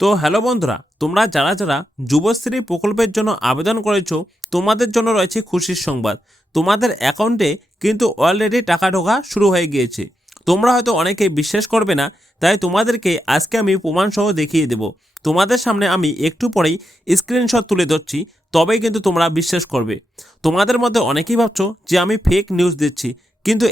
তো হ্যালো বন্ধুরা, তোমরা যারা যারা যুবশ্রী প্রকল্পের জন্য আবেদন করেছ, তোমাদের জন্য রয়েছে খুশির সংবাদ। তোমাদের অ্যাকাউন্টে কিন্তু অলরেডি টাকা ঢোকা শুরু হয়ে গিয়েছে। তোমরা হয়তো অনেকে বিশ্বাস করবে না, তাই তোমাদেরকে আজকে আমি প্রমাণসহ দেখিয়ে দেব। তোমাদের সামনে আমি একটু পরেই স্ক্রিনশট তুলে ধরছি, তবেই কিন্তু তোমরা বিশ্বাস করবে। তোমাদের মধ্যে অনেকেই ভাবছ যে আমি ফেক নিউজ দিচ্ছি কিন্তু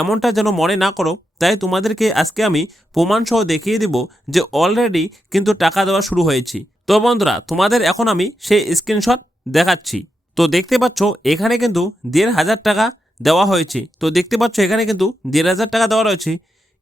এমনটা যেন মনে না করো, তাই তোমাদেরকে আজকে আমি প্রমাণসহ দেখিয়ে দেব যে অলরেডি কিন্তু টাকা দেওয়া শুরু হয়েছে। তো বন্ধুরা, তোমাদের এখন আমি সেই স্ক্রিনশট দেখাচ্ছি। তো দেখতে পাচ্ছ, এখানে কিন্তু দেড় হাজার টাকা দেওয়া হয়েছে। তো দেখতে পাচ্ছ, এখানে কিন্তু দেড় হাজার টাকা দেওয়া রয়েছে।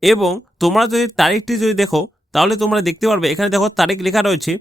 এবং তোমরা যদি তারিখটি যদি দেখো, তাহলে তোমরা দেখতে পারবে, এখানে দেখো তারিখ লেখা রয়েছে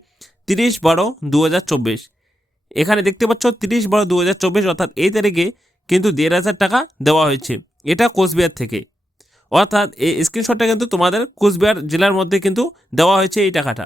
তিরিশ বারো দু এখানে দেখতে পাচ্ছ, তিরিশ বারো দু অর্থাৎ এই তারিখে কিন্তু দেড় হাজার টাকা দেওয়া হয়েছে। এটা কোচবিহার থেকে। অর্থাৎ এই স্ক্রিনশটটা কিন্তু তোমাদের কোচবিহার জেলার মধ্যে কিন্তু দেওয়া হয়েছে এই টাকাটা।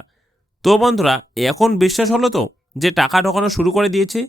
তো বন্ধুরা, এখন বিশ্বাস হলো তো যে টাকা ঢোকানো শুরু করে দিয়েছে।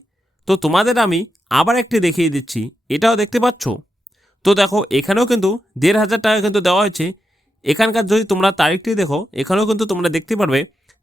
তো তোমাদের আমি আবার একটি দেখিয়ে দিচ্ছি, এটাও দেখতে পাচ্ছ? তো দেখো, এখানেও কিন্তু দেড় হাজার টাকা কিন্তু দেওয়া হয়েছে। এখানকার যদি তোমরা তারিখটি দেখো, এখানেও কিন্তু তোমরা দেখতে পারবে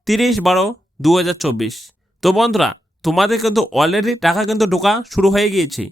তিরিশ বারো দু তো বন্ধুরা, তোমাদের কিন্তু অলরেডি টাকা কিন্তু ঢোকা শুরু হয়ে গিয়েছে।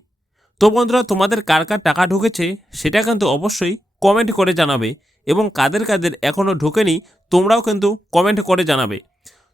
তো বন্ধুরা, তোমাদের কার কার টাকা ঢুকেছে সেটা কিন্তু অবশ্যই কমেন্ট করে জানাবে এবং কাদের কাদের এখনও ঢোকেনি তোমরাও কিন্তু কমেন্ট করে জানাবে।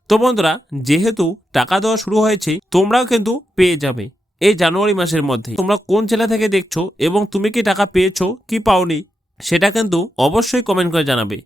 তো বন্ধুরা, যেহেতু টাকা দেওয়া শুরু হয়েছে, তোমরাও কিন্তু পেয়ে যাবে এই জানুয়ারি মাসের মধ্যে। তোমরা কোন জেলা থেকে দেখছ এবং তুমি কি টাকা পেয়েছ, কি পাওনি, সেটা কিন্তু অবশ্যই কমেন্ট করে জানাবে।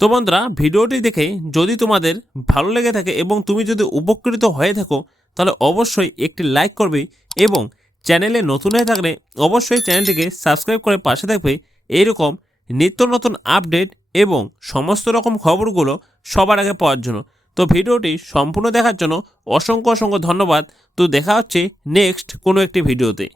তো বন্ধুরা, ভিডিওটি দেখে যদি তোমাদের ভালো লেগে থাকে এবং তুমি যদি উপকৃত হয়ে থাকো, তাহলে অবশ্যই একটি লাইক করবে এবং চ্যানেলে নতুন হয়ে থাকলে অবশ্যই চ্যানেলটিকে সাবস্ক্রাইব করে পাশে থাকবে এইরকম নিত্য নতুন আপডেট এবং সমস্ত রকম খবরগুলো সবার আগে পাওয়ার জন্য। তো ভিডিওটি সম্পূর্ণ দেখার জন্য অসংখ্য অসংখ্য ধন্যবাদ। তো দেখা হচ্ছে নেক্সট কোনো একটি ভিডিওতে।